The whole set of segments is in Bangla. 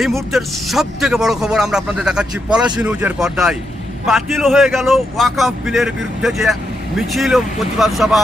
এই মুহূর্তের সব থেকে বড় খবর আমরা আপনাদের দেখাচ্ছি পলাশি নিউজের পর্দায়। বাতিল হয়ে গেল ওয়াকফ বিলের বিরুদ্ধে যে মিছিল ও প্রতিবাদ সভা,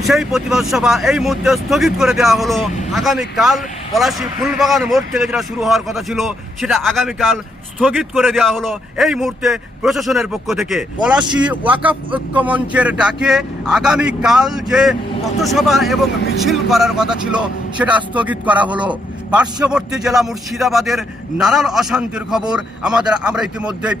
সেই প্রতিবাদ সভা এই মুহূর্তে স্থগিত করে দেওয়া হলো। আগামীকাল পলাশি ফুলবাগান মোড় থেকে যেটা শুরু হওয়ার কথা ছিল, সেটা আগামীকাল স্থগিত করে দেওয়া হলো এই মুহূর্তে প্রশাসনের পক্ষ থেকে। পলাশি ওয়াকফ ঐক্য মঞ্চের ডাকে আগামীকাল যে পথসভা এবং মিছিল করার কথা ছিল, সেটা স্থগিত করা হলো। পার্শ্ববর্তী জেলা মুর্শিদাবাদের নানান অশান্তির খবর আমাদের আমরা ইতিমধ্যেই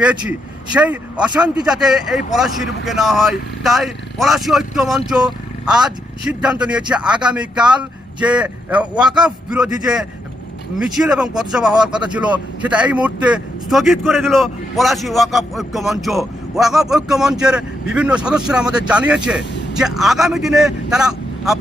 পেয়েছি। সেই অশান্তি যাতে এই পলাশির বুকে না হয়, তাই পলাশি ঐক্য মঞ্চ আজ সিদ্ধান্ত নিয়েছে আগামীকাল যে ওয়াকফ বিরোধী যে মিছিল এবং পথসভা হওয়ার কথা ছিল, সেটা এই মুহূর্তে স্থগিত করে দিল পলাশি ওয়াকফ ঐক্য মঞ্চ। ওয়াকফ ঐক্য মঞ্চের বিভিন্ন সদস্যরা আমাদের জানিয়েছে যে আগামী দিনে তারা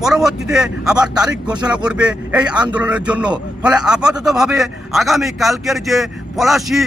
পরবর্তীতে আবার তারিখ ঘোষণা করবে এই আন্দোলনের জন্য। ফলে আপাততভাবে আগামী কালকের যে পলাশি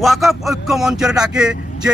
ওয়াকফ ঐক্য মঞ্চের ডাকে যে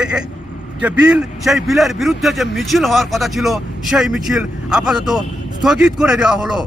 যে বিল, সেই বিলের বিরুদ্ধে যে মিছিল হওয়ার কথা ছিল, সেই মিছিল আপাতত স্থগিত করে দেওয়া হলো।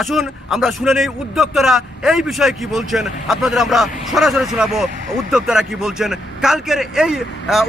আসুন, আমরা শুনে নেই উদ্যোক্তারা এই বিষয়ে কি বলছেন, আপনাদের আমরা সরাসরি শোনাবো উদ্যোক্তারা কি বলছেন। কালকের এই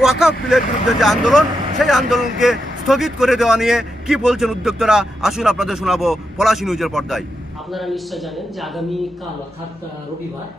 ওয়াকফ বিলের বিরুদ্ধে যে আন্দোলন, সেই আন্দোলনকে স্থগিত করে দেওয়া নিয়ে কি বলছেন উদ্যোক্তারা? আসুন আপনাদের শোনাবো পলাশি নিউজের পর্দায়। আপনারা নিশ্চয় জানেন যে আগামীকাল, অর্থাৎ রবিবার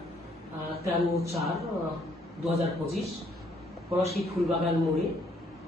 তেরো চার দু হাজার পঁচিশ, পলাশী ফুলবাগান মোড়ে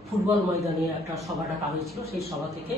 ফুটবল ময়দানে একটা সভা ডাকা হয়েছিল। সেই সভা থেকে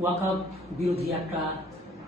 ওয়াকাপ বিরোধী একটা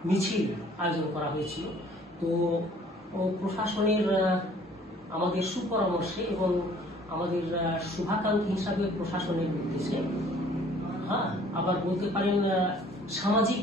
মিছিল আয়োজন করা হয়েছিল। তো প্রশাসনের আমাদের সুপরামর্শে এবং আমাদের শুভাকাঙ্ক্ষী হিসাবে প্রশাসনের নির্দেশে হ্যাঁ আবার বলতে পারেন সামাজিক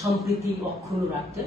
সম্প্রীতি অক্ষুণ্ণ রাখতে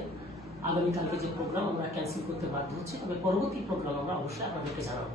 আগামীকালকে যে প্রোগ্রাম আমরা ক্যান্সেল করতে বাধ্য হচ্ছি, তবে পরবর্তী প্রোগ্রাম আমরা অবশ্যই আপনাদেরকে জানাব।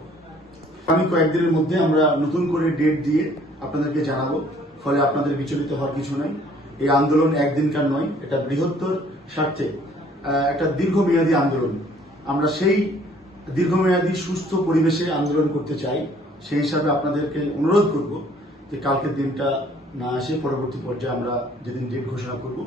আমি কয়েকদিনের মধ্যে আমরা নতুন করে ডেট দিয়ে আপনাদেরকে জানাব, ফলে আপনাদের বিচলিত হওয়ার কিছু নাই। এই আন্দোলন একদিনকার নয়, এটা বৃহত্তর স্বার্থে একটা দীর্ঘমেয়াদী আন্দোলন। আমরা সেই দীর্ঘমেয়াদী সুস্থ পরিবেশে আন্দোলন করতে চাই, সেই হিসাবে আপনাদেরকে অনুরোধ করব। যে কালকের দিনটা না আসে পরবর্তী পর্যায়ে আমরা যেদিন ডেট ঘোষণা করব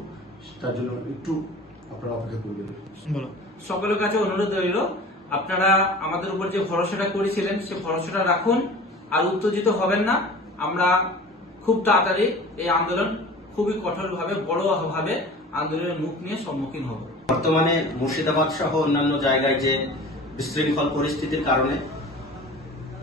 তার জন্য একটু আপনারা অপেক্ষা করবেন সকলের কাছে অনুরোধ রইল আপনারা আমাদের উপর যে ভরসাটা করেছিলেন সে ভরসাটা রাখুন আর উত্তেজিত হবেন না। আমরা খুব তাড়াতাড়ি এই আন্দোলন খুবই কঠোরভাবে বড় ভাবে আন্দোলনের মুখ নিয়ে সম্মুখীন হব। বর্তমানে মুর্শিদাবাদ সহ অন্যান্য জায়গায় যে বিশৃঙ্খল পরিস্থিতির কারণে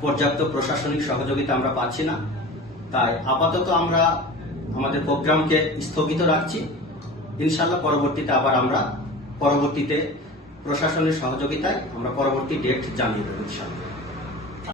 পর্যাপ্ত প্রশাসনিক সহযোগিতা আমরা পাচ্ছি না তাই আপাতত আমরা আমাদের প্রোগ্রামকে স্থগিত রাখছি। ইনশাল্লাহ পরবর্তীতে আবার আমরা পরবর্তীতে প্রশাসনের সহযোগিতায় আমরা পরবর্তী ডেট জানিয়ে দেবো ইনশাল্লাহ